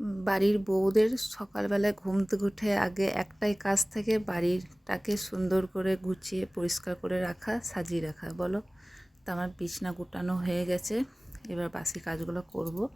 বাড়ির বউদের সকালবেলায় ঘুম থেকে উঠে আগে একটাই কাজ থেকে, বাড়িটাকে সুন্দর করে গুছিয়ে, পরিষ্কার করে রাখা, সাজিয়ে রাখা। বলো? তা আমার বিছনা গুটানো হয়ে গেছে। এবার বাসি কাজগুলো করব।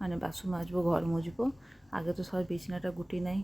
মানে বাসন মাজবো, ঘর মুছবো। আগে তো সবাই বিছনাটা গুটি নাই।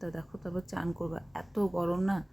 তা দেখো, তারপর চান করব। এত গরম না?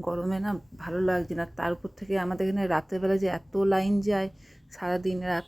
গরমে না ভালো লাগছে না। তার উপর থেকে আমাদের এখানে রাতের বেলা যে এত লাইন যায়, সারাদিন রাত,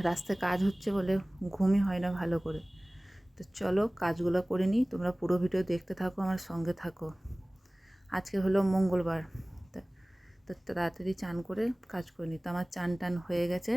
রাস্তায় কাজ হচ্ছে বলে ঘুমই হয় না ভালো করে। তো চলো কাজগুলো করে নিই, তোমরা পুরো ভিডিও দেখতে থাকো, আমার সঙ্গে থাকো। আজকে হলো মঙ্গলবার, তো তাড়াতাড়ি চান করে কাজ করে নিই। তো আমার চান টান হয়ে গেছে,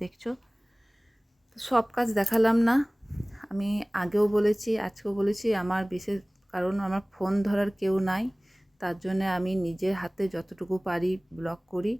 দেখছ? তো সব কাজ দেখালাম না, আমি আগেও বলেছি, আজকেও বলেছি, আমার বিশেষ কারণ আমার ফোন ধরার কেউ নাই, তার জন্য আমি নিজের হাতে যতটুকু পারি ব্লগ করি।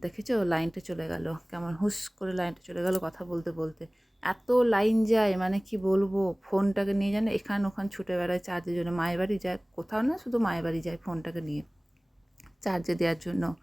দেখেছ? লাইনটা চলে গেল। কেমন হুস করে লাইনটা চলে গেল কথা বলতে বলতে। এত লাইন যায় মানে কি বলব? ফোনটাকে নিয়ে যেন এখান ওখান ছুটে বেড়ায় চার্জের জন্য। মায়ের বাড়ি যায়, কোথাও না, শুধু মায়ের বাড়ি যায় ফোনটাকে নিয়ে। চার্জে দেওয়ার জন্য।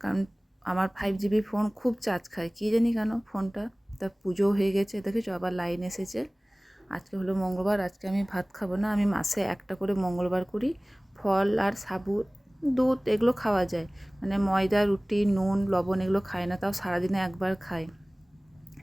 কারণ আমার ফাইভ জিবি ফোন খুব চার্জ খায়। কী জানি কেন ফোনটা? তা পুজো হয়ে গেছে, দেখেছ? আবার লাইন এসেছে। আজকে হলো মঙ্গলবার, আজকে আমি ভাত খাব না। আমি মাসে একটা করে মঙ্গলবার করি। ফল আর সাবু দুধ এগুলো খাওয়া যায়। মানে ময়দা, রুটি, নুন, লবণ এগুলো খায় না, তাও সারাদিনে একবার খায়।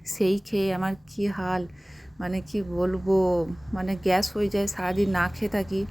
সেই খেয়ে আমার কী হাল? মানে কি বলব? মানে গ্যাস হয়ে যায়, সারাদিন না খেয়ে থাকি।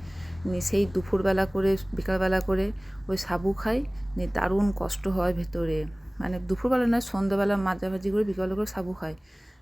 সেই দুপুরবেলা করে, বিকালবেলা করে ওই সাবু খাই নিয়ে দারুণ কষ্ট হয় ভেতরে। মানে দুপুরবেলা নয়, সন্ধ্যাবেলা মাঝামাঝি করে বিকালে করে সাবু খাই।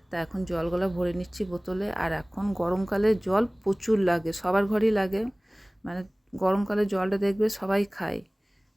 তা এখন জলগুলো ভরে নিচ্ছি বোতলে, আর এখন গরমকালে জল প্রচুর লাগে, সবার ঘরেই লাগে। মানে গরমকালে জলটা দেখবে সবাই খায়।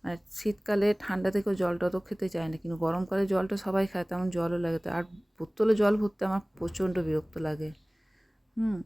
মানে শীতকালে ঠান্ডা থেকেও জলটা তো খেতে চায় না। কিন্তু গরমকালে জলটা সবাই খায়, তেমন জলও লাগে তো। আর বোতলে জল ভরতে আমার প্রচণ্ড বিরক্ত লাগে। হুম,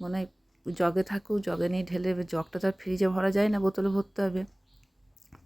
মনে হয় জগে থাকুক, জগে নিয়ে ঢেলে জগটা তো আর ফ্রিজে ভরা যায় না বোতলে ভরতে হবে।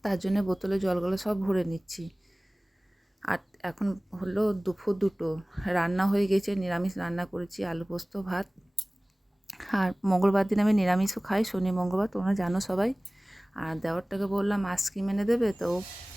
তার জন্য বোতলে জলগুলো সব ভরে নিচ্ছি। আর এখন হলো দুপুর দুটো, রান্না হয়ে গেছে, নিরামিষ রান্না করেছি, আলু পোস্ত, ভাত। আর মঙ্গলবার দিন আমি নিরামিষও খাই, শনি, মঙ্গলবার, তোমরা জানো সবাই। আর দেওয়ারটাকে বললাম, আইসক্রিম এনে দেবে? তো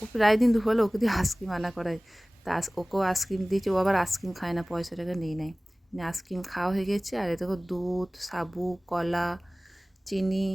ও প্রায় দিন দুপুরে ওকে দিয়ে আইসক্রিম আনা করায়। তা ওকেও আইসক্রিম দিয়েছে, ও আবার আইসক্রিম খায় না, পয়সাটাকে নিয়ে নেয় আইসক্রিম খাওয়া হয়ে গেছে, আর এতে দুধ, সাবু, কলা, চিনি,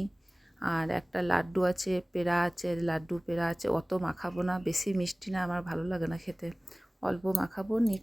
আর একটা লাড্ডু আছে, পেড়া আছে, লাড্ডু, পেড়া আছে, অত মাখাবো না, বেশি মিষ্টি না, আমার ভালো লাগে না খেতে। অল্প মাখাবো নি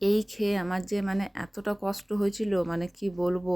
এই খেয়ে আমার যে মানে এতটা কষ্ট হয়েছিল মানে কি বলব?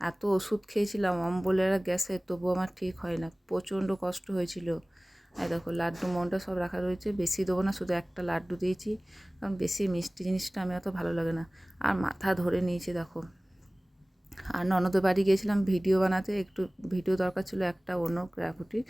এত ওষুধ খেয়েছিলাম, অম্বলেরা গ্যাসে তবু আমার ঠিক হয় না, প্রচণ্ড কষ্ট হয়েছিল। আর দেখো, লাড্ডু মনটা সব রাখা রয়েছে, বেশি দেবো না, শুধু একটা লাড্ডু দিয়েছি, কারণ বেশি মিষ্টি জিনিসটা আমি অত ভালো লাগে না। আর মাথা ধরে নিয়েছি, দেখো। আর ননদের বাড়ি গিয়েছিলাম ভিডিও বানাতে, একটু ভিডিও দরকার ছিল, একটা অন্য ক্রাফুটি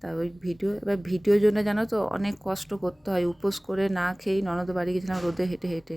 তা ওই ভিডিও, এবার ভিডিওর জন্য জানো তো অনেক কষ্ট করতে হয়, উপোস করে না খেয়েই ননদের বাড়ি গেছিলাম রোদে হেঁটে হেঁটে।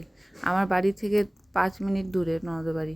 আমার বাড়ি থেকে পাঁচ মিনিট দূরে ননদের বাড়ি।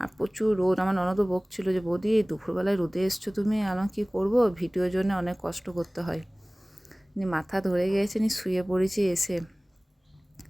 আর প্রচুর রোদ, আমার ননদও বকছিল যে, বৌদি, দুপুরবেলায় রোদে এসছো তুমি আমার কী করব? ভিডিওর জন্য অনেক কষ্ট করতে হয়। মাথা ধরে গিয়েছে, নি শুয়ে পড়েছি এসে।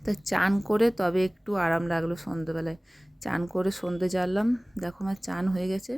তা চান করে তবে একটু আরাম লাগল সন্ধ্যেবেলায় চান করে সন্ধে জ্বাললাম দেখো আমার চান হয়ে গেছে।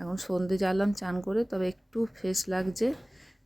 এখন সন্ধে জ্বাললাম চান করে, তবে একটু ফ্রেশ লাগছে।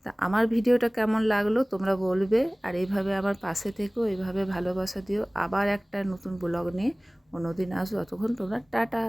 তা আমার ভিডিওটা কেমন লাগল তোমরা বলবে, আর এইভাবে আমার পাশে থেকেও এইভাবে ভালোবাসা দিও। আবার একটা নতুন ব্লগ নিয়ে অন্যদিন আসব। অতক্ষণ তোমরা টাটা।